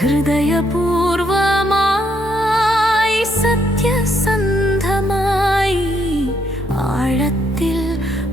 ഹൃദയപൂർവമായി സത്യസന്ധമായി ആഴത്തിൽ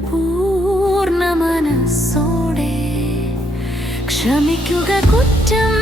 പൂർണ മനസ്സോടെ ക്ഷമിക്കുക കുറ്റം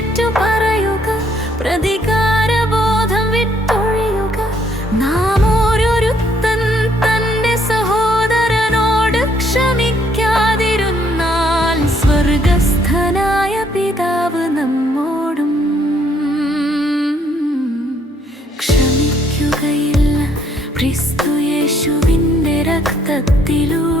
രക്തത്തിലൂ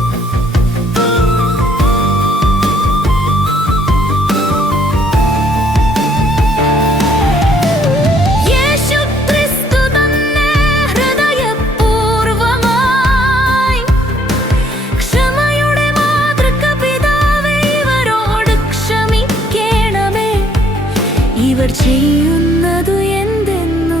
ചെയ്യുന്നതു എന്തെന്നു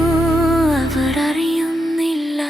അവർ അറിയുന്നില്ല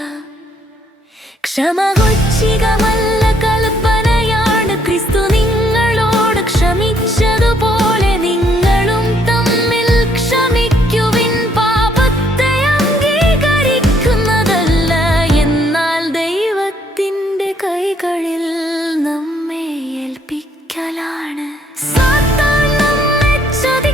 ക്ഷമ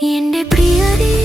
എന്റെ പ്രിയതീ